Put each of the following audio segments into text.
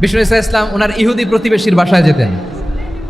বিষ্ণু ইসা ইসলাম ওনার ইহুদি প্রতিবেশীর বাসায় যেতেন।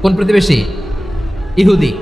কোন প্রতিবেশী? ইহুদি।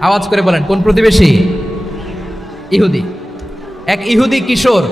আওয়াজ করে বলেন, কোন প্রতিবেশী? ইহুদি। এক ইহুদি কিশোর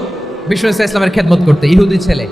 বিষ্ণু ইসা ইসলামের খেদমত করতে, ইহুদি ছেলে।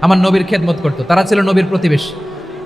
আমার নবীর খেদমত করতো, তারা ছিল নবীর প্রতিবেশী।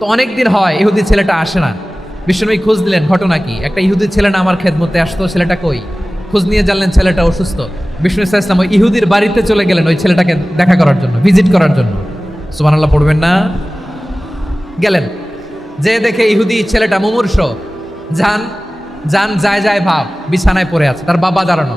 তো অনেক দিন হয়, ইহুদি ছেলেটা আসে না। বিষ্ণুনবী খোঁজ দিলেন, ঘটনা কি? একটা ইহুদি ছেলে না আমার খেদমতে আসতো, ছেলেটা কই? খোঁজ নিয়ে জানলেন ছেলেটা অসুস্থ। বিষ্ণু ইসা ইসলাম ইহুদির বাড়িতে চলে গেলেন ওই ছেলেটাকে দেখা করার জন্য, ভিজিট করার জন্য। সুমান আল্লাহ পড়বেন না। গেলেন। যে দেখে ইহুদি ছেলেটা মুমূর্ষ যান যান যায় যায় ভাব, বিছানায় পড়ে আছে, তার বাবা দাঁড়ানো।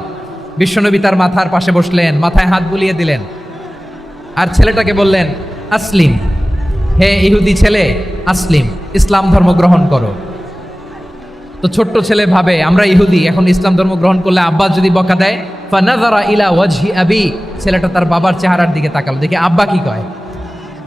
বিশ্বনবী তার মাথার পাশে বসলেন, মাথায় হাত বুলিয়ে দিলেন। আর ছেলেটাকে বললেন, আসলিম। হে ইহুদি ছেলে, আসলিম, ইসলাম ধর্ম গ্রহণ করো। তো ছোট্ট ছেলে ভাবে, আমরা ইহুদি, এখন ইসলাম ধর্ম গ্রহণ করলে আব্বা যদি বকা দেয় ইলা ওয়াজহি আবি। ছেলেটা তার বাবার চেহারার দিকে তাকালো, দেখে আব্বা কি কয়?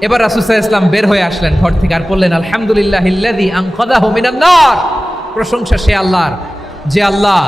এবার রাসুসাহ ইসলাম বের হয়ে আসলেন ঘর থেকে আর বললেন, আলহামদুলিল্লাহ নার। প্রশংসা সে আল্লাহর, যে আল্লাহ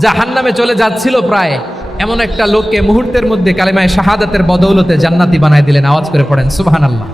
জাহান নামে চলে যাচ্ছিল প্রায় এমন একটা লোককে মুহূর্তের মধ্যে কালিমায় শাহাদাতের বদৌলতে জান্নাতি বানায় দিলেন। আওয়াজ করে পড়েন, সুবহানাল্লাহ।